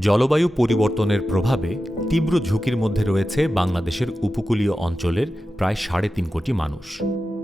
জলবায়ু পরিবর্তনের প্রভাবে তীব্র ঝুঁকির মধ্যে রয়েছে বাংলাদেশের উপকূলীয় অঞ্চলের প্রায় সাড়ে তিন কোটি মানুষ।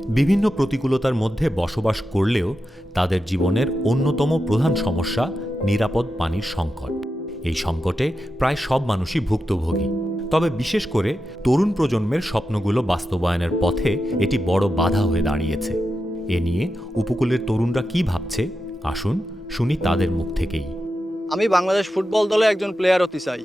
বিভিন্ন প্রতিকূলতার মধ্যে বসবাস করলেও তাদের জীবনের অন্যতম প্রধান সমস্যা নিরাপদ পানির সংকট। এই সংকটে প্রায় সব মানুষই ভুক্তভোগী। তবে বিশেষ করে তরুণ প্রজন্মের স্বপ্নগুলো বাস্তবায়নের পথে এটি বড় বাধা হয়ে দাঁড়িয়েছে। এ নিয়ে উপকূলের তরুণরা কি ভাবছে? আসুন শুনি তাদের মুখ থেকেই। আমি বাংলাদেশ ফুটবল দলে একজন প্লেয়ার হতে চাই।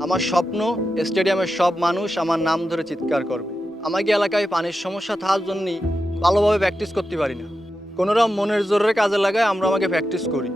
আমার স্বপ্ন, স্টেডিয়ামের সব মানুষ আমার নাম ধরে চিৎকার করবে। আমাকে এলাকায় পানির সমস্যা থাকার জন্যই ভালোভাবে প্র্যাকটিস করতে পারি না। কোনোরা মনের জোরের কাজে লাগায় আমরা আমাকে প্র্যাকটিস করি।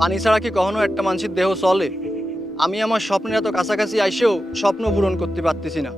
পানি ছাড়া কি কখনো একটা মানুষের দেহ চলে? আমি আমার স্বপ্নের এত কাছাকাছি আইসেও স্বপ্ন পূরণ করতে পারতেছি না।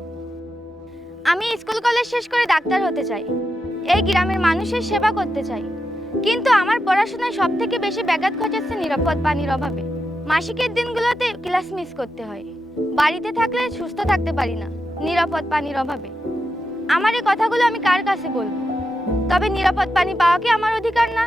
আমি স্কুল, কলেজ শেষ করে ডাক্তার হতে চাই। এই গ্রামের মানুষের সেবা করতে চাই। কিন্তু আমার পড়াশোনায় সব থেকে বেশি ব্যাঘাত ঘটাচ্ছে নিরাপদ পানির অভাবে। মাসিকের দিনগুলোতে ক্লাস মিস করতে হয়। বাড়িতে থাকলে সুস্থ থাকতে পারি না, নিরাপদ পানির অভাবে। আমার এই কথাগুলো আমি কার কাছে বলব? তবে নিরাপদ পানি পাওয়া কি আমার অধিকার না?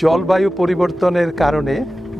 জলবায়ু পরিবর্তনের কারণে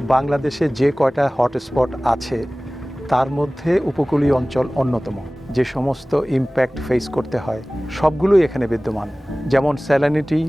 বাংলাদেশে যে কয়টা হটস্পট আছে, তার মধ্যে উপকূলীয় অঞ্চল অন্যতম। যে সমস্ত ইম্প্যাক্ট ফেস করতে হয়, সবগুলোই এখানে বিদ্যমান। যেমন স্যালানিটি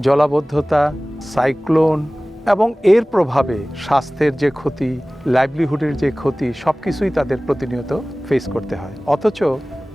জলাবদ্ধতা সাইক্লোন এবং এর প্রভাবে স্বাস্থ্যের যে ক্ষতি লাইভলিহুডের যে ক্ষতি সব কিছুই তাদের প্রতিনিয়ত ফেস করতে হয়। অথচ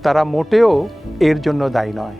তারা মোটেও এর জন্য দায়ী নয়।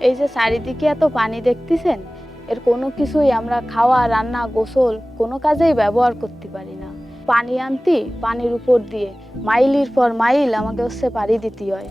এই যে চারিদিকে এত পানি দেখতেছেন, এর কোনো কিছুই আমরা খাওয়া, রান্না, গোসল কোনো কাজেই ব্যবহার করতে পারি না। পানি আনতি পানির উপর দিয়ে, মাইলের পর মাইল আমাকে হচ্ছে পাড়ি দিতে হয়।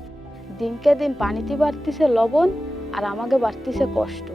দিনকে দিন পানিতে বাড়তিছে লবণ আর আমাকে বাড়তিছে কষ্ট।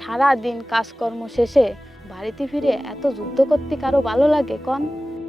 সারা দিন কাজকর্ম শেষে বাড়িতে ফিরে এত যুদ্ধ করতে কারও ভালো লাগে, কন?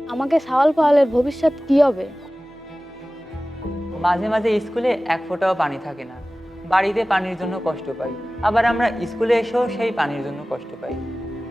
আমাকে সাওয়াল পাওয়ালের ভবিষ্যৎ কি হবে? মাঝে মাঝে স্কুলে এক ফোঁটাও পানি থাকে না। বাড়িতে পানির জন্য কষ্ট পাই। আবার আমরা স্কুলে এসেও সেই পানির জন্য কষ্ট পাই।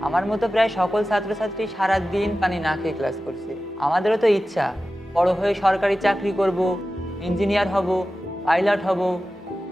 আমার মতো প্রায় সকল ছাত্রছাত্রী সারা দিন পানি না খেয়ে ক্লাস করছে। আমাদেরও তো ইচ্ছা, বড় হয়ে সরকারি চাকরি করব, ইঞ্জিনিয়ার হব, পাইলট হব।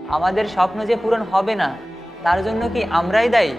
আমাদের স্বপ্ন যে পূরণ হবে না, তার জন্য কি আমরাই দায়ী?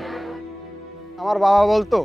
আমার বাবা বলতো,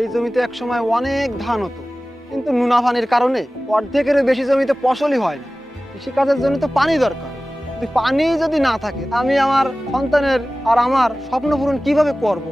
এই জমিতে একসময় অনেক ধান হতো, কিন্তু নুনাফানির কারণে অর্ধেকেরও বেশি জমিতে ফসলই হয় না। কৃষিকাজের জন্য তো পানি দরকার। যদি পানি যদি না থাকে, আমি আমার সন্তানের আর আমার স্বপ্ন পূরণ কীভাবে করব।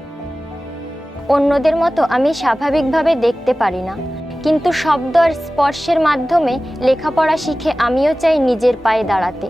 অন্যদের মতো আমি স্বাভাবিকভাবে দেখতে পারি না। কিন্তু শব্দ আর স্পর্শের মাধ্যমে লেখাপড়া শিখে আমিও চাই নিজের পায়ে দাঁড়াতে,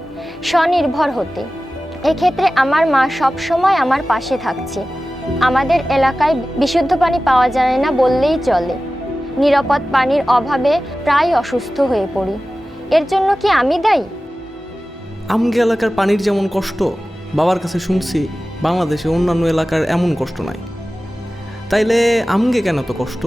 স্বনির্ভর হতে। এক্ষেত্রে আমার মা সব সময় আমার পাশে থাকছে। আমাদের এলাকায় বিশুদ্ধ পানি পাওয়া যায় না বললেই চলে। নিরাপদ পানির অভাবে প্রায় অসুস্থ হয়ে পড়ি। এর জন্য কি আমি দায়ী? আমগে এলাকার পানির যেমন কষ্ট বাবার কাছে শুনছি বাংলাদেশে অন্যান্য এলাকার এমন কষ্ট নাই। তাইলে আমগে কেন তো কষ্ট?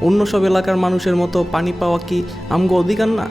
অন্য সব এলাকার মানুষের মতো পানি পাওয়া কি আমগো অধিকার না?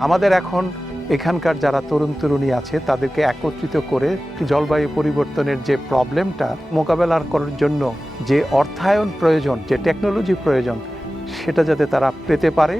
আমাদের এখন এখানকার যারা তরুণ তরুণী আছে, তাদেরকে একত্রিত করে জলবায়ু পরিবর্তনের যে প্রবলেমটা মোকাবেলার করার জন্য যে অর্থায়ন প্রয়োজন, যে টেকনোলজি প্রয়োজন, সেটা যাতে তারা পেতে পারে,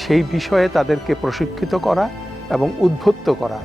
সেই বিষয়ে তাদেরকে প্রশিক্ষিত করা এবং উদ্বুদ্ধ করা।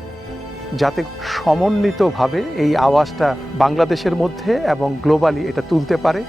যাতে সমন্বিতভাবে এই আওয়াজটা বাংলাদেশের মধ্যে এবং গ্লোবালি এটা তুলতে পারে।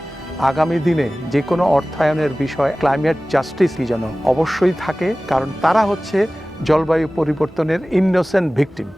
আগামী দিনে যে কোনো অর্থায়নের বিষয় ক্লাইমেট জাস্টিসই যেন অবশ্যই থাকে, কারণ তারা হচ্ছে জলবায়ু পরিবর্তনের ইনোসেন্ট ভিকটিম